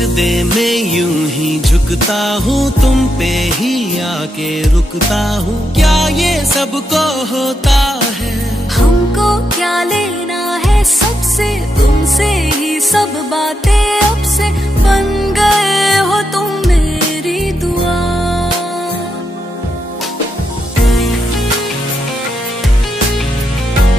सजदे में यूँ ही झुकता हूँ, तुम पे ही आके रुकता हूँ। क्या ये सबको होता है? हमको क्या लेना है? सबसे, तुमसे ही सब बातें अब से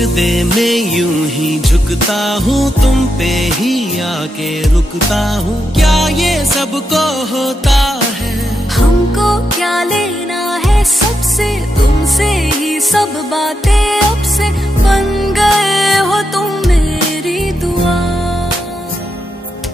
सजदे में यूँ ही झुकता हूँ तुम पे ही आके रुकता हूँ। क्या ये सबको होता है? हमको क्या लेना है? सबसे तुमसे ही सब बातें अब से बन गए हो तुम मेरी दुआ।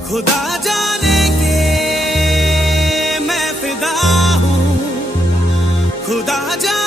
खुदा जाने के मैं फिदा हूँ। खुदा जाने